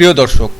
প্রিয় দর্শক,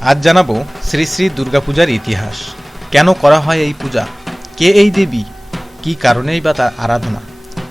আজ জানাব শ্রী শ্রী দুর্গাপূজার ইতিহাস। কেন করা হয় এই পূজা? কে এই দেবী? কি কারণেই বা তার আরাধনা?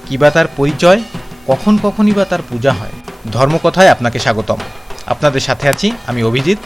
কী বা তার পরিচয়? কখন কখনই বা তার পূজা হয়? ধর্মকথায় আপনাকে স্বাগতম। আপনাদের সাথে আছি আমি অভিজিৎ।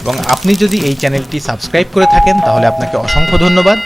এবং আপনি যদি এই চ্যানেলটি সাবস্ক্রাইব করে থাকেন, তাহলে আপনাকে অসংখ্য ধন্যবাদ।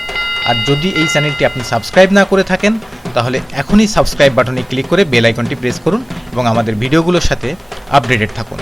আর যদি এই চ্যানেলটি আপনি সাবস্ক্রাইব না করে থাকেন, তাহলে এখনই সাবস্ক্রাইব বাটনে ক্লিক করে বেল আইকনটি প্রেস করুন এবং আমাদের ভিডিওগুলোর সাথে আপডেটেড থাকুন।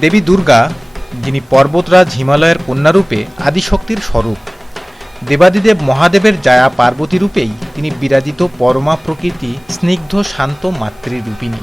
দেবী দুর্গা, যিনি পর্বতরাজ হিমালয়ের কন্যারূপে আদিশক্তির স্বরূপ। দেবাদিদেব মহাদেবের জায়া পার্বতী রূপেই তিনি বিরাজিত পরমা প্রকৃতি স্নিগ্ধ, শান্ত মাতৃরূপিণী।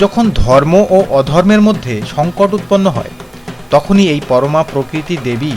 যখন ধর্ম ও অধর্মের মধ্যে সংকট উৎপন্ন হয়, তখনই এই পরমা প্রকৃতি দেবী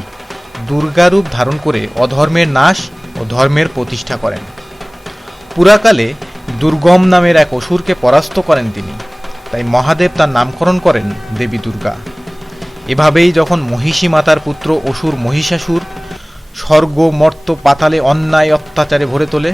দুর্গারূপ ধারণ করে অধর্মের নাশ ও ধর্মের প্রতিষ্ঠা করেন। পুরাকালে দুর্গম নামের এক অসুরকে পরাস্ত করেন তিনি। তাই মহাদেব তার নামকরণ করেন দেবী দুর্গা। এভাবেই যখন মহিষী মাতার পুত্র অসুর মহিষাসুর স্বর্গ, মর্ত, পাতালে অন্যায়, অত্যাচারে ভরে তোলে,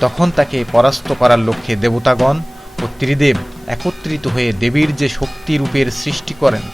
তখন তাকে পরাস্ত করার লক্ষ্যে দেবতাগণ ও ত্রিদেব একত্রিত হয়ে দেবীর যে শক্তি রূপের সৃষ্টি করেন,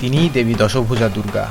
তিনিই দেবী দশভুজা দুর্গা।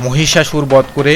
মহিষাসুর বধ করে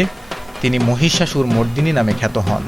তিনি মহিষাসুর মর্দিনী নামে খ্যাত হন।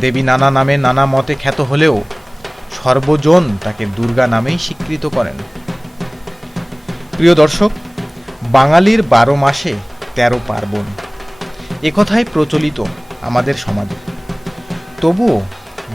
দেবী নানা নামে নানা মতে খ্যাত হলেও সর্বজন তাকে দুর্গা নামেই স্বীকৃত করেন। প্রিয় দর্শক, বাঙালির বারো মাসে তেরো পার্বণ। একথাই প্রচলিত আমাদের সমাজে। তবুও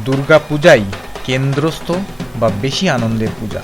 দুর্গা পূজাই কেন্দ্রস্থ বা বেশি আনন্দের পূজা।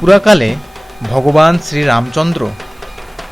পুরাকালে ভগবান শ্রীরামচন্দ্র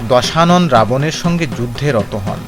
দশানন রাবণের সঙ্গে যুদ্ধে রত হন।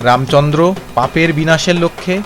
রামচন্দ্র পাপের বিনাশের লক্ষ্যে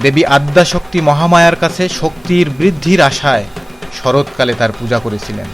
দেবী আদ্যাশক্তি মহামায়ার কাছে শক্তির বৃদ্ধির আশায় শরৎকালে তার পূজা করেছিলেন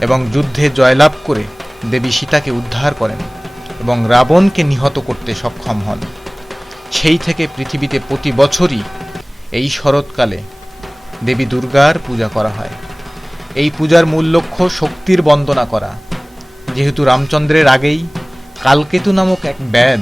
এবং যুদ্ধে জয়লাভ করে দেবী সীতাকে উদ্ধার করেন এবং রাবণকে নিহত করতে সক্ষম হন। সেই থেকে পৃথিবীতে প্রতি বছরই এই শরৎকালে দেবী দুর্গার পূজা করা হয়। এই পূজার মূল লক্ষ্য শক্তির বন্দনা করা। যেহেতু রামচন্দ্রের আগেই কালকেতু নামক এক ব্যাধ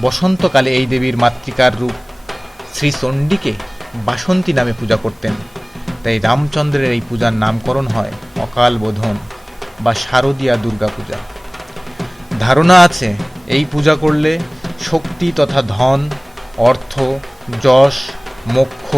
বসন্তকালে এই দেবীর মাতৃকার রূপ শ্রী চণ্ডীকে বাসন্তী নামে পূজা করতেন। তাই রামচন্দ্রের এই পূজার নামকরণ হয় অকাল বোধন বা শারদীয়া দুর্গা পূজা। ধারণা আছে, এই পূজা করলে শক্তি তথা ধন, অর্থ, যশ, মোক্ষ,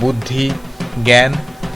বুদ্ধি, জ্ঞান,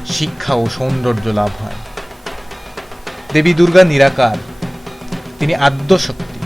শিক্ষা ও সৌন্দর্য লাভ হয়। দেবী দুর্গা নিরাকার, তিনি আদ্যশক্তি।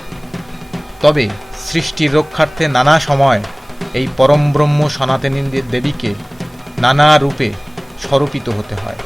তবে সৃষ্টির রক্ষার্থে নানা সময় এই পরম ব্রহ্ম সনাতনী দেবীকে নানা রূপে স্বরূপিত হতে হয়।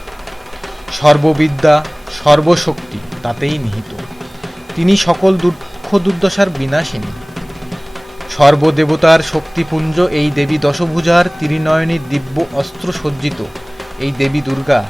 সর্ববিদ্যা, সর্বশক্তি তাতেই নিহিত। তিনি সকল দুঃখ দুর্দশার বিনাশিনী। সর্বদেবতার শক্তিপুঞ্জ এই দেবী দশভুজার ত্রিনয়নী দিব্য অস্ত্র সজ্জিত এই দেবী দুর্গা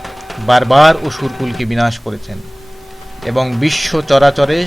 বারবার অসুরকুলকে বিনাশ করেছেন এবং বিশ্ব চরাচরে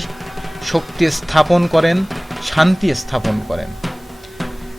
শক্তি স্থাপন করেন, শান্তি স্থাপন করেন।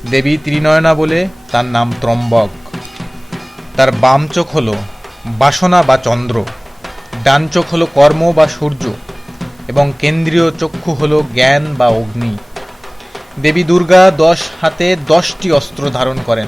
দেবী ত্রিনয়না বলে তার নাম ত্রম্বক। তার বাম চোখ হল বাসনা বা চন্দ্র, ডান চোখ হল কর্ম বা সূর্য এবং কেন্দ্রীয় চক্ষু হল জ্ঞান বা অগ্নি। দেবী দুর্গা দশ হাতে দশটি অস্ত্র ধারণ করেন।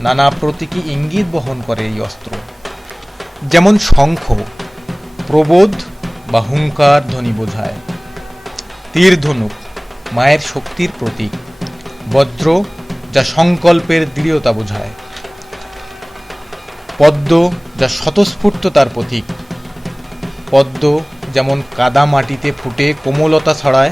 নানা প্রতীকী ইঙ্গিত বহন করে এই অস্ত্র। যেমন শঙ্খ, প্রবোধ বা হুঙ্কার ধ্বনি বোঝায়। তীর ধনুক, মায়ের শক্তির প্রতীক। বজ্র যা সংকল্পের দৃঢ়তা বোঝায়। পদ্ম যা স্বতঃস্ফূর্ততার প্রতীক। পদ্ম যেমন কাদা মাটিতে ফুটে কোমলতা ছড়ায়,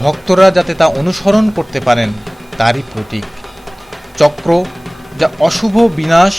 ভক্তরা যাতে তা অনুসরণ করতে পারেন, তারই প্রতীক। চক্র যা অশুভ বিনাশ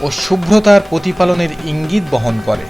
ও শুভ্রতার প্রতিপালনের ইঙ্গিত বহন করে।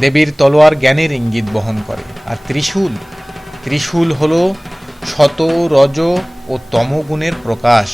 দেবীর তলোয়ার জ্ঞানের ইঙ্গিত বহন করে। আর ত্রিশূল? ত্রিশূল হল শত রজ ও তমগুণের প্রকাশ।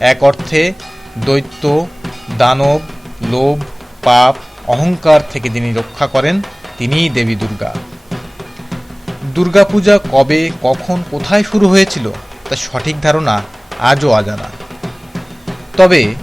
এক অর্থে দৈত্য, দানব, লোভ, পাপ, অহংকার থেকে যিনি রক্ষা করেন, তিনিই দেবী দুর্গা। দুর্গাপূজা কবে, কখন, কোথায় শুরু হয়েছিল, তা সঠিক ধারণা আজও অজানা। তবে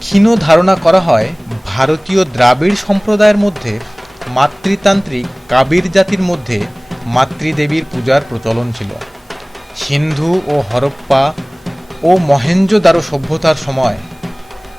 ক্ষীণ ধারণা করা হয়, ভারতীয় দ্রাবিড় সম্প্রদায়ের মধ্যে মাতৃতান্ত্রিক কাবির জাতির মধ্যে মাতৃদেবীর পূজার প্রচলন ছিল। সিন্ধু ও হরপ্পা ও মহেঞ্জোদারো সভ্যতার সময়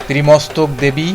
ত্রিমস্তক দেবী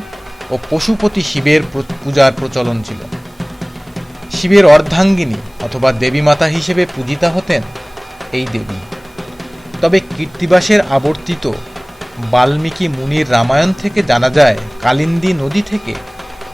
ও পশুপতি শিবের পূজার প্রচলন ছিল। শিবের অর্ধাঙ্গিনী অথবা দেবী মাতা হিসেবে পূজিতা হতেন এই দেবী। তবে কীর্তিবাসের আবর্তিত বাল্মীকি মুনির রামায়ণ থেকে জানা যায়, কালিন্দী নদী থেকে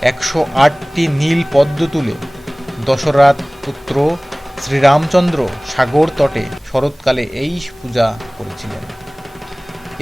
একশো আটটি নীল পদ্ম তুলে দশরথ পুত্র শ্রীরামচন্দ্র সাগর তটে শরৎকালে এই পূজা করেছিলেন।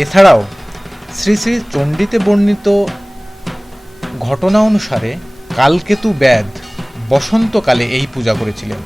এছাড়াও শ্রী শ্রী চণ্ডীতে বর্ণিত ঘটনা অনুসারে কালকেতু ব্যাধ বসন্তকালে এই পূজা করেছিলেন।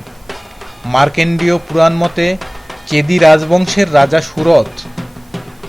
মার্কেন্ডীয় পুরাণ মতে চেদি রাজবংশের রাজা সুরত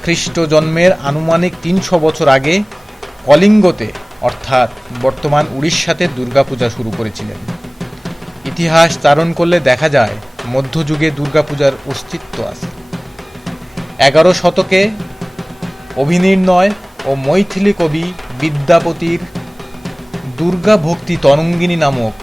খ্রিস্ট জন্মের আনুমানিক তিনশো বছর আগে কলিঙ্গতে, অর্থাৎ বর্তমান উড়িষ্যাতে দুর্গাপূজা শুরু করেছিলেন। ইতিহাস চারণ করলে দেখা যায়, মধ্যযুগে দুর্গাপূজার অস্তিত্ব আছে। এগারো শতকে অভিনির্ণয় ও মৈথিলি কবি বিদ্যাপতির দুর্গা ভক্তি তরঙ্গিনী নামক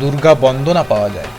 দুর্গা বন্দনা পাওয়া যায়।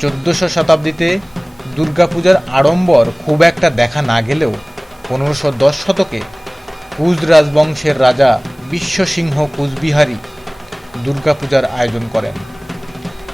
চোদ্দশো শতাব্দীতে দুর্গাপূজার আড়ম্বর খুব একটা দেখা না গেলেও পনেরোশো দশ শতকে কুজ রাজবংশের রাজা বিশ্বসিংহ কুচবিহারী দুর্গাপূজার আয়োজন করেন।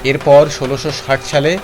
এরপর ষোলোশো সালে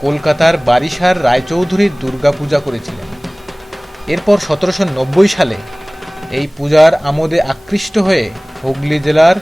কলকাতার বারিশার রায়চৌধুরীর দুর্গা পূজা করেছিলেন। এরপর সতেরোশো নব্বই সালে এই পূজার আমোদে আকৃষ্ট হয়ে হুগলি জেলার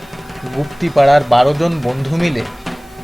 গুপ্তিপাড়ার বারো জন বন্ধু মিলে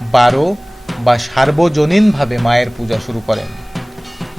বারো বা সার্বজনীনভাবে মায়ের পূজা শুরু করেন,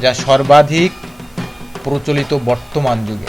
যা সর্বাধিক প্রচলিত বর্তমান যুগে।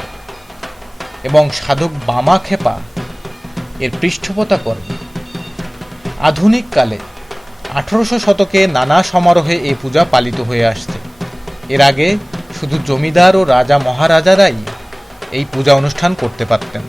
এবং সাধক বামা খেপা এর পৃষ্ঠপোষকতা করেন। আধুনিক কালে আঠারোশো শতকে নানা সমারোহে এই পূজা পালিত হয়ে আসছে। এর আগে শুধু জমিদার ও রাজা মহারাজারাই এই পূজা অনুষ্ঠান করতে পারতেন।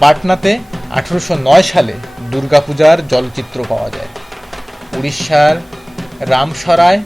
পাটনাতে আঠারোশো নয় সালে দুর্গাপূজার জলচিত্র পাওয়া যায়। উড়িষ্যার রামসরায়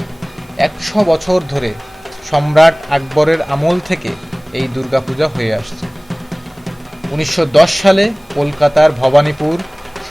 একশো বছর ধরে সম্রাট আকবরের আমল থেকে এই দুর্গাপূজা হয়ে আসছে। উনিশশো দশ সালে কলকাতার ভবানীপুর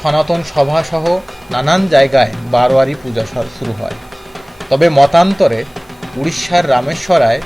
সনাতন সভাসহ নানান জায়গায় বারোয়ারি পূজা শুরু হয়। তবে মতান্তরে উড়িষ্যার রামেশ্বরায়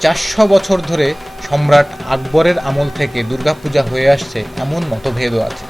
চারশো বছর ধরে সম্রাট আকবরের আমল থেকে দুর্গাপূজা হয়ে আসছে এমন মতভেদও আছে।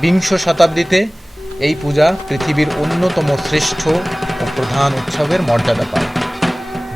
বিংশ শতাব্দীতে এই পূজা পৃথিবীর অন্যতম শ্রেষ্ঠ ও প্রধান উৎসবের মর্যাদা পায়।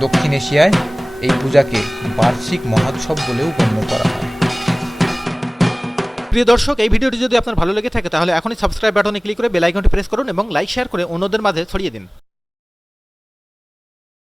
দক্ষিণ এশিয়ায় এই পূজাকে বার্ষিক মহোৎসব বলেও গণ্য করা হয়। প্রিয় দর্শক, এই ভিডিওটি যদি আপনার ভালো লেগে থাকে, তাহলে এখনই সাবস্ক্রাইব বাটনে ক্লিক করে বেল আইকনটি প্রেস করুন এবং লাইক শেয়ার করে অন্যদের মাঝে ছড়িয়ে দিন।